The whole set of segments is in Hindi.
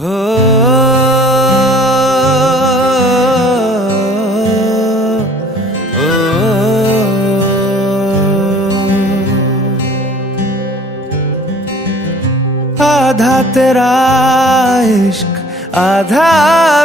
आधा तेरा इश्क आधा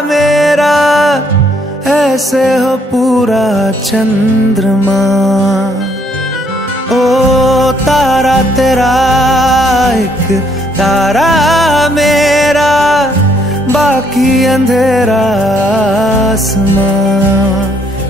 मेरा। ऐसे हो पूरा चंद्रमा। ओ तारा तेरा एक तारा मेरा, बाकी अंधेरा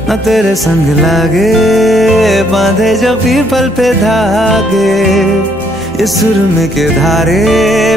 न तेरे संग लागे, बांधे जो पीपल पे धागे। ये सुरम के धारे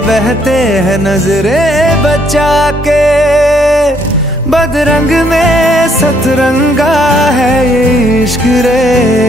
बहते हैं नजरे बचा के बदरंग में सतरंगा है इश्क रे।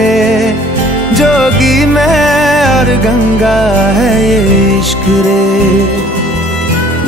गंगा है ये इश्क रे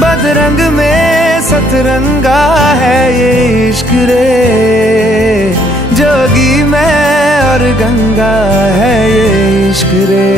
बदरंग में सतरंगा है ये इश्क रे जोगी में और गंगा है ये इश्क रे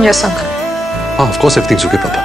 Yes, uncle. Ah, of course everything's okay, Papa.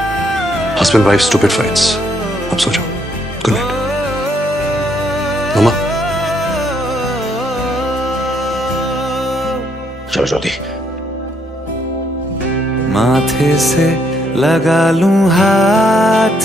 Husband, wife, stupid fights. अब सो जाओ. Good night. Mama. चलो ज्योति माथे से लगा लूँ हाथ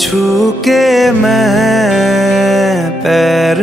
छू के मैं पैर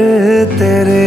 तेरे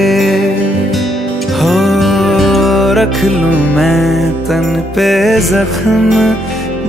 रख लू मैं तन पे जख्म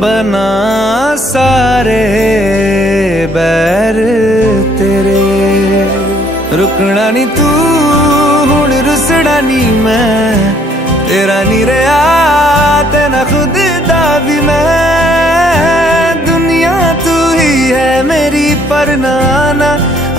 बना सारे बैर तेरे। रुकना नी तू हूँ रुसड़ा नी मैं। तेरा नी रहा तेना खुद दा भी मैं। दुनिया तू ही है मेरी पर नाना,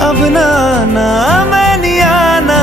अब नाना मैं नहीं आना।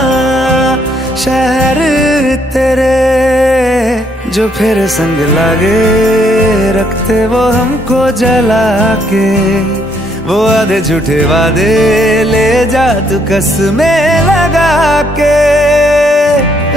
शहर जो फिर संग लागे रखते वो हमको जला के वो आधे झूठे वादे ले जा तू कस में लगा के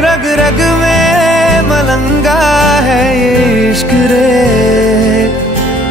रग रग में मलंगा है ये इश्क रे।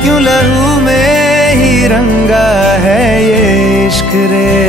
क्यों लहू में ही रंगा है ये इश्क रे?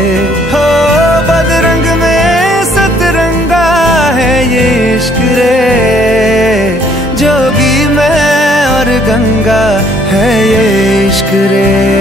गंगा है ये इश्क रे।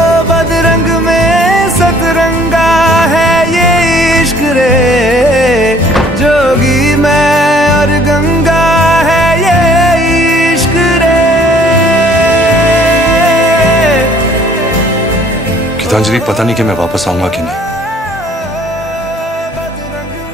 गीतांजलि पता नहीं कि मैं वापस आऊँगा कि नहीं।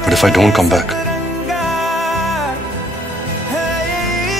But if I don't come back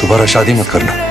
दोबारा शादी मत करना।